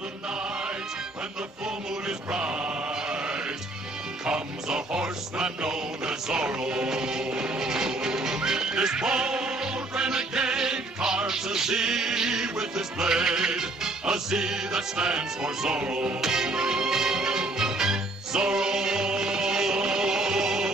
the night when the full moon is bright comes a horseman known as Zorro. This bold renegade carves a Z with his blade, a Z that stands for Zorro. Zorro,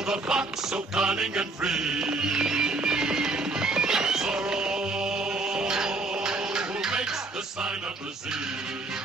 the fox so cunning and free sign up the sea.